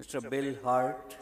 Mr. Bill Hart.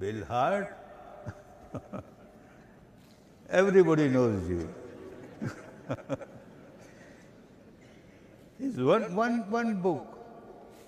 Bill Hart. Everybody knows you. it's one, one, one book.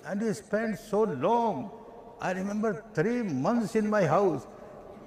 And he spent so long. I remember three months in my house.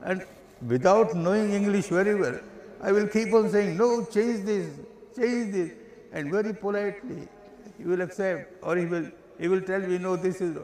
And without knowing English very well, I will keep on saying, no, change this, change this. And very politely, he will accept or he will, he will tell me, no, this is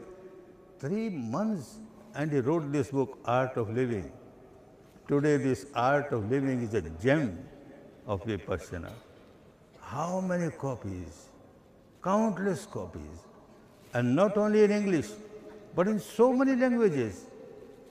three months. And he wrote this book, Art of Living. Today, this art of living is a gem of Vipassana. How many copies? Countless copies. And not only in English, but in so many languages.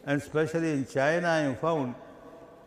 And especially in China, I found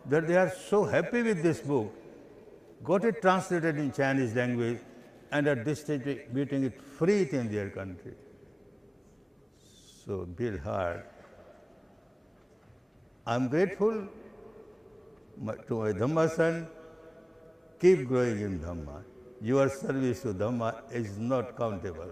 that they are so happy with this book, got it translated in Chinese language, and are distributing it free in their country. So, Bill Hart, I'm grateful to my Dhamma son, keep growing in Dhamma. Your service to Dhamma is not countable,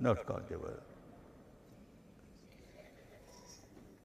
not countable.